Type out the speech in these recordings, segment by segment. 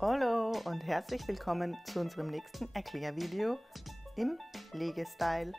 Hallo und herzlich willkommen zu unserem nächsten Erklärvideo im Legestyle.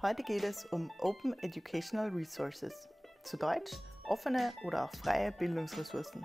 Heute geht es um Open Educational Resources, zu Deutsch offene oder auch freie Bildungsressourcen.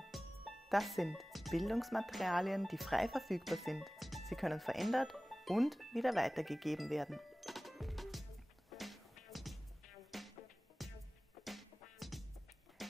Das sind Bildungsmaterialien, die frei verfügbar sind. Sie können verändert und wieder weitergegeben werden.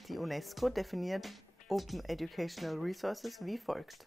Die UNESCO definiert Open Educational Resources wie folgt.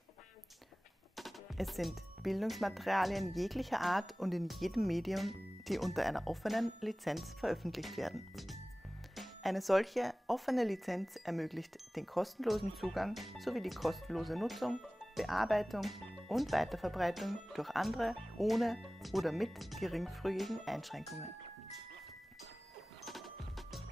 Es sind Bildungsmaterialien jeglicher Art und in jedem Medium, die unter einer offenen Lizenz veröffentlicht werden. Eine solche offene Lizenz ermöglicht den kostenlosen Zugang sowie die kostenlose Nutzung, Bearbeitung und Weiterverbreitung durch andere ohne oder mit geringfügigen Einschränkungen.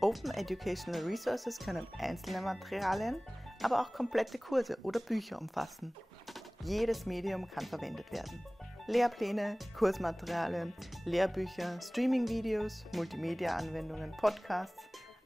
Open Educational Resources können einzelne Materialien, aber auch komplette Kurse oder Bücher umfassen. Jedes Medium kann verwendet werden. Lehrpläne, Kursmaterialien, Lehrbücher, Streaming-Videos, Multimedia-Anwendungen, Podcasts,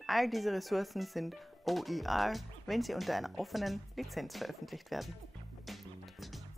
all diese Ressourcen sind OER, wenn sie unter einer offenen Lizenz veröffentlicht werden.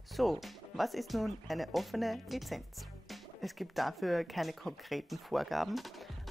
So, was ist nun eine offene Lizenz? Es gibt dafür keine konkreten Vorgaben,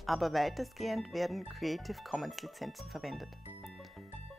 aber weitestgehend werden Creative Commons Lizenzen verwendet.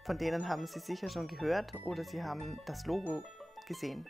Von denen haben Sie sicher schon gehört oder Sie haben das Logo gesehen.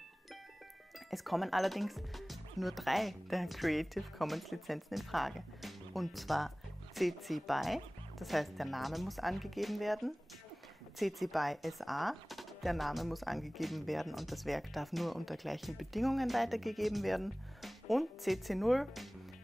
Es kommen allerdings nur drei der Creative Commons Lizenzen in Frage. Und zwar CC BY, das heißt der Name muss angegeben werden, CC BY SA, der Name muss angegeben werden und das Werk darf nur unter gleichen Bedingungen weitergegeben werden und CC0,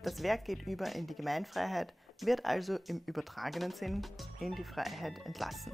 das Werk geht über in die Gemeinfreiheit, wird also im übertragenen Sinn in die Freiheit entlassen.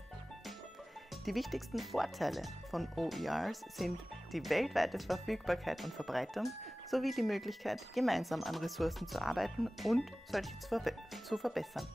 Die wichtigsten Vorteile von OERs sind die weltweite Verfügbarkeit und Verbreitung sowie die Möglichkeit, gemeinsam an Ressourcen zu arbeiten und solche zu, verbe zu verbessern.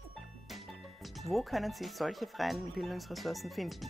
Wo können Sie solche freien Bildungsressourcen finden?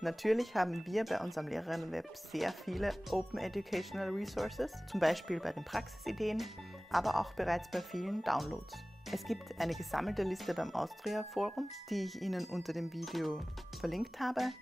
Natürlich haben wir bei unserem Lehrerinnenweb sehr viele Open Educational Resources, zum Beispiel bei den Praxisideen, aber auch bereits bei vielen Downloads. Es gibt eine gesammelte Liste beim Austria Forum, die ich Ihnen unter dem Video verlinkt habe.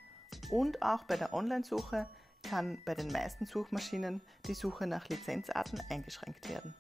Und auch bei der Online-Suche kann bei den meisten Suchmaschinen die Suche nach Lizenzarten eingeschränkt werden.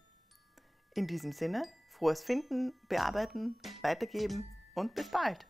In diesem Sinne, frohes Finden, Bearbeiten, Weitergeben und bis bald!